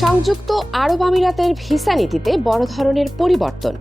সংযুক্ত আরব আমিরাতের ভিসা নীতিতে বড় ধরনের পরিবর্তন।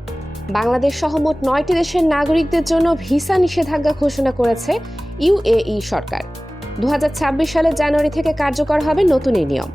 বাংলাদেশ সহ মোট নয়টি দেশের নাগরিকদের জন্য ভিসা নিষেধাজ্ঞা ঘোষণা করেছে ইউএই সরকার। দু হাজার ছাব্বিশ সালের জানুয়ারি থেকে কার্যকর হবে নতুন এই নিয়ম।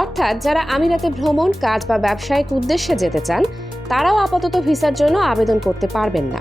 অর্থাৎ যারা আমিরাতে ভ্রমণ, কাজ বা ব্যবসায়িক উদ্দেশ্যে যেতে চান, তারাও আপাতত ভিসার জন্য আবেদন করতে পারবেন না।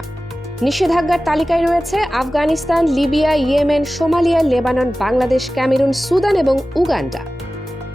নিষেধাজ্ঞার তালিকায় রয়েছে Afghanistan, Libya, Yemen, Somalia, Lebanon, Bangladesh, Cameroon, Sudan এবং উগান্ডা।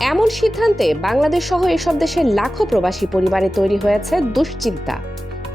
এমন সিদ্ধান্তে বাংলাদেশ সহ এসব দেশের লাখো প্রবাসী পরিবারে তৈরি হয়েছে দুশ্চিন্তা।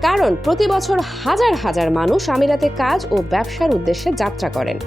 কারণ প্রতি বছর হাজার হাজার মানুষ আমিরাতে কাজ ও ব্যবসার উদ্দেশ্যে যাত্রা করেন।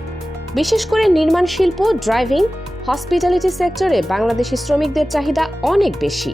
বিশেষ করে নির্মাণ শিল্প, ড্রাইভিং, হসপিটালিটি সেক্টরে বাংলাদেশি শ্রমিকদের চাহিদা অনেক বেশি।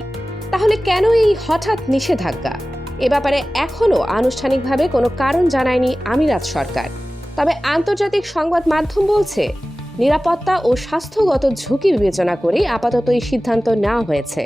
তাহলে কেন এই হঠাৎ নিষেধাজ্ঞা? এ ব্যাপারে এখনও আনুষ্ঠানিকভাবে কোনো কারণ জানায়নি আমিরাত সরকার। তবে আন্তর্জাতিক সংবাদ মাধ্যম বলছে নিরাপত্তা ও স্বাস্থ্যগত ঝুঁকি বিবেচনা করে আপাতত এই সিদ্ধান্ত নেওয়া হয়েছে।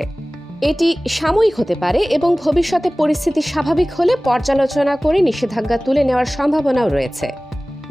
এটি সাময়িক হতে পারে এবং ভবিষ্যতে পরিস্থিতি স্বাভাবিক হলে পর্যালোচনা করে নিষেধাজ্ঞা তুলে নেওয়ার সম্ভাবনাও রয়েছে।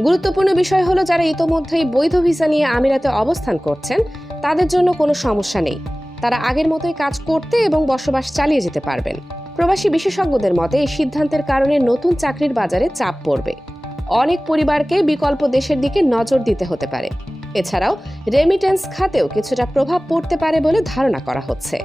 গুরুত্বপূর্ণ বিষয় হলো যারা ইতোমধ্যেই বৈধ ভিসা নিয়ে আমিরাতে অবস্থান করছেন, তাদের জন্য কোনো সমস্যা নেই। তারা আগের মতোই কাজ করতে এবং বসবাস চালিয়ে যেতে পারবেন। প্রবাসী বিশেষজ্ঞদের মতে, এই সিদ্ধান্তের কারণে নতুন চাকরির বাজারে চাপ পড়বে। অনেক পরিবারকে বিকল্প দেশের দিকে নজর দিতে হতে পারে। এছাড়াও রেমিটেন্স খাতেও কিছুটা প্রভাব পড়তে পারে বলে ধারণা করা হচ্ছে।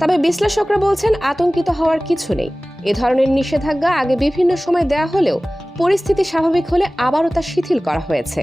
তবে বিশ্লেষকরা বলছেন আতঙ্কিত হওয়ার কিছু নেই। এ ধরনের নিষেধাজ্ঞা আগে বিভিন্ন সময় দেয়া হলেও পরিস্থিতি স্বাভাবিক হলে আবারও তা শিথিল করা হয়েছে।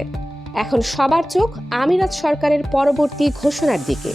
এখন সবার চোখ আমিরাত সরকারের পরবর্তী ঘোষণার দিকে।